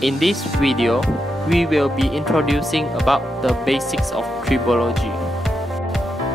In this video, we will be introducing about the basics of tribology.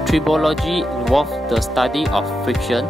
Tribology involves the study of friction,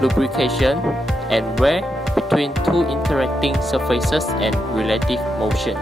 lubrication, and wear between two interacting surfaces and relative motion.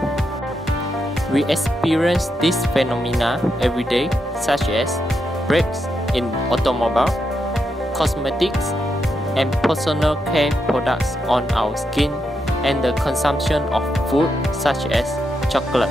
We experience this phenomena every day, such as brakes in automobile, cosmetics, and personal care products on our skin, and the consumption of food such as chocolate.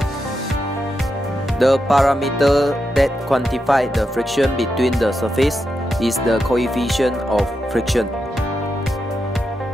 The parameter that quantifies the friction between the surface is the coefficient of friction.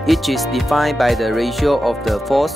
It is defined by the ratio of the force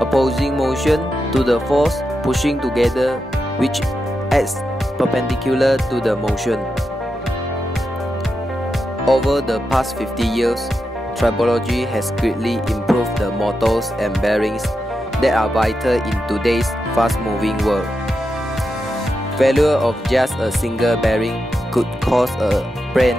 opposing motion to the force pushing together which acts perpendicular to the motion. Over the past 50 years, tribology has greatly improved the motors and bearings that are vital in today's fast-moving world. Failure of just a single bearing could cause a plane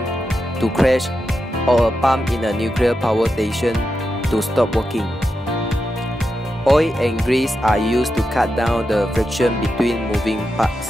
to crash or a pump in a nuclear power station to stop working. Oil and grease are used to cut down the friction between moving parts.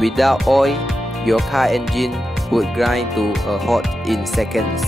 Without oil, your car engine would grind to a halt in seconds.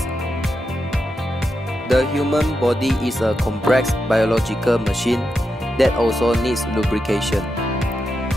The human body is a complex biological machine that also needs lubrication.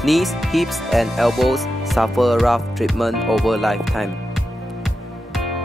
Knees, hips, and elbows suffer rough treatment over lifetime.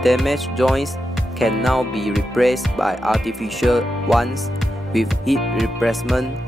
Damaged joints can now be replaced by artificial ones with hip replacement,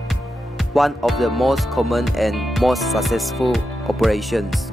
one of the most common and most successful operations.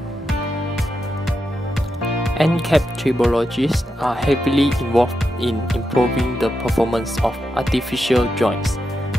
nCATS tribologists are heavily involved in improving the performance of artificial joints.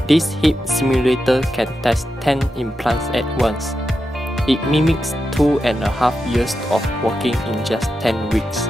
This hip simulator can test 10 implants at once. It mimics two and a half years of working in just 10 weeks.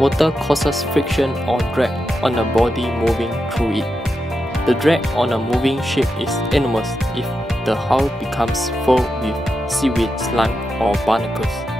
Water causes friction or drag on a body moving through it. The drag on a moving ship is enormous if the hull becomes full with seaweed, slime, or barnacles.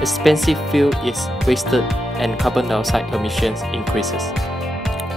Expensive fuel is wasted and carbon dioxide emissions increases.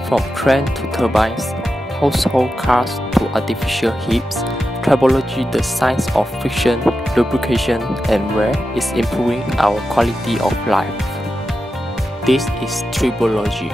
From train to turbines, household cars to artificial hips, tribology the science of friction, lubrication, and wear is improving our quality of life. This is tribology.